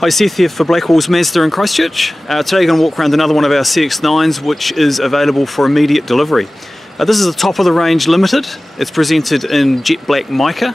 Hi, Seth here for Blackwell's Mazda in Christchurch. Uh, today we're going to walk around another one of our CX-9s which is available for immediate delivery. Uh, this is a top of the range limited. It's presented in jet black mica.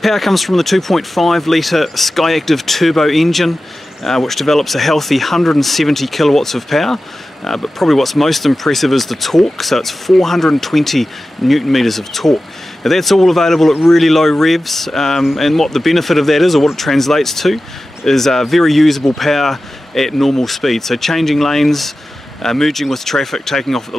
Power comes from the 2.5 litre Skyactiv turbo engine uh, which develops a healthy 170 kilowatts of power. Uh, but probably what's most impressive is the torque, so it's 420 newton meters of torque. That's all available at really low revs, um, and what the benefit of that is, or what it translates to, is uh, very usable power at normal speed. So changing lanes, uh, merging with traffic, taking off at the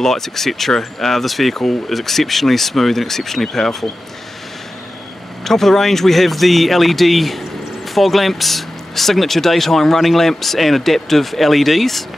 lights, etc. Uh, this vehicle is exceptionally smooth and exceptionally powerful. Top of the range we have the LED fog lamps, signature daytime running lamps and adaptive LEDs.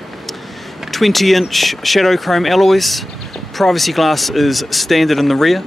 20 inch shadow chrome alloys, privacy glass is standard in the rear.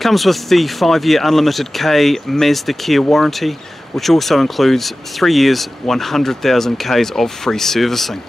Comes with the 5 year unlimited K Mazda Care warranty which also includes 3 years 100,000 Ks of free servicing.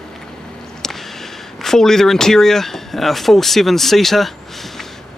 Full leather interior, uh, full 7 seater,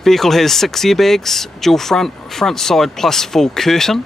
vehicle has 6 airbags, dual front, front side plus full curtain.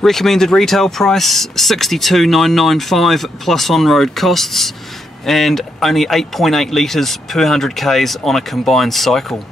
Recommended retail price 62,995 plus on-road costs and only 8.8 litres per 100 Ks on a combined cycle.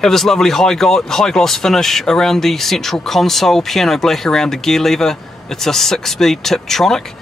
Have this lovely high, high gloss finish around the central console, piano black around the gear lever. It's a 6-speed Tiptronic.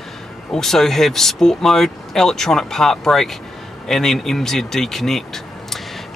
Also have sport mode, electronic part brake, and then MZD Connect.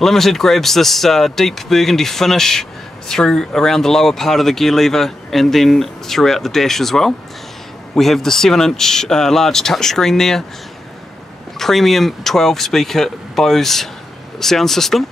Limited grabs this uh, deep burgundy finish through around the lower part of the gear lever and then throughout the dash as well. We have the 7 inch uh, large touchscreen there, premium 12 speaker Bose sound system.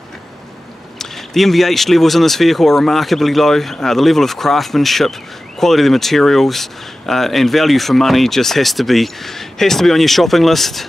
The NVH levels in this vehicle are remarkably low. Uh, the level of craftsmanship, quality of the materials, uh, and value for money just has to be has to be on your shopping list.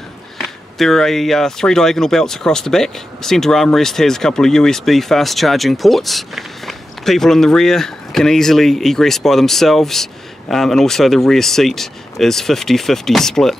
There are uh, three diagonal belts across the back. Centre armrest has a couple of USB fast charging ports. People in the rear can easily egress by themselves, um, and also the rear seat is 50-50 split.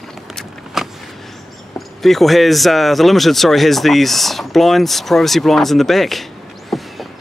Vehicle has, uh, the Limited sorry, has these blinds, privacy blinds in the back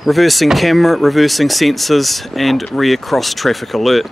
reversing camera, reversing sensors and rear cross traffic alert.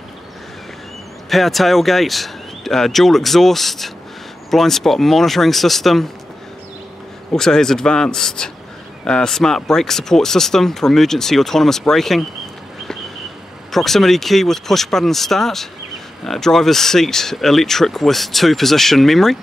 Power tailgate, uh, dual exhaust, blind spot monitoring system, also has advanced uh, smart brake support system for emergency autonomous braking, proximity key with push button start, uh, driver's seat electric with two position memory.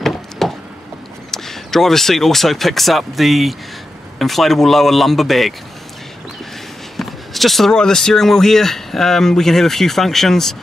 Driver's seat also picks up the inflatable lower lumbar bag just to the right of the steering wheel here, um, we can have a few functions.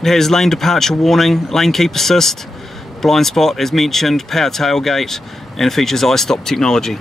It has lane departure warning, lane keep assist, blind spot as mentioned, power tailgate, and features iStop technology.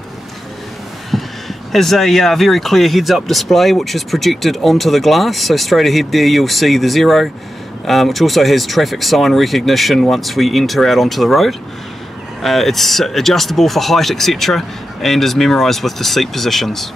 Has a uh, very clear heads-up display which is projected onto the glass, so straight ahead there you'll see the zero, um, which also has traffic sign recognition once we enter out onto the road. Uh, it's adjustable for height etc and is memorized with the seat positions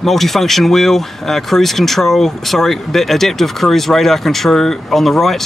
multifunction wheel, uh, cruise control, sorry, adaptive cruise radar control on the right,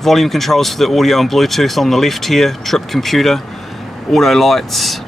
volume controls for the audio and Bluetooth on the left here, trip computer, auto lights,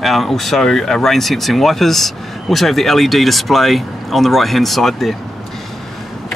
um, also uh, rain sensing wipers, also have the LED display on the right hand side there.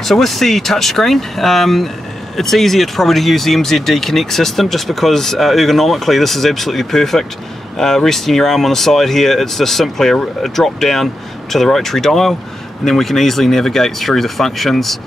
So with the touchscreen, um, it's easier to probably to use the MZD Connect system just because uh, ergonomically this is absolutely perfect uh, resting your arm on the side here, it's just simply a, a, drop down to the rotary dial, and then we can easily navigate through the functions.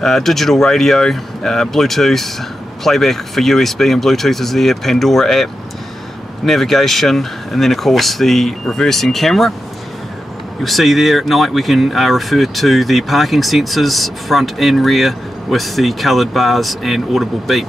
Uh, digital radio, uh, Bluetooth, playback for USB and Bluetooth is there, Pandora app, navigation, and then of course the reversing camera. You'll see there at night we can uh, refer to the parking sensors, front and rear, with the coloured bars and audible beep.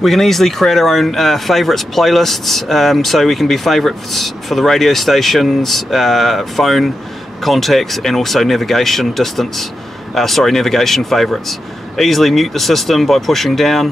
We can easily create our own uh, favourites playlists, um, so we can be favourites for the radio stations, uh, phone contacts, and also navigation distance, uh, sorry, navigation favourites. Easily mute the system by pushing down,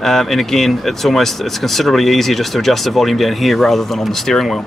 um, and again, it's almost, it's considerably easier just to adjust the volume down here rather than on the steering wheel.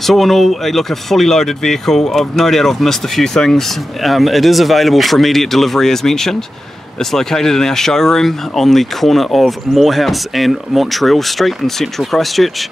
So all in all, look, a fully loaded vehicle. I've no doubt I've missed a few things. Um, it is available for immediate delivery as mentioned. It's located in our showroom on the corner of Moorhouse and Montreal Street in central Christchurch.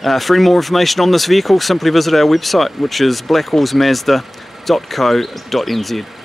Uh, for any more information on this vehicle, simply visit our website, which is blackwellsmazda.co.nz.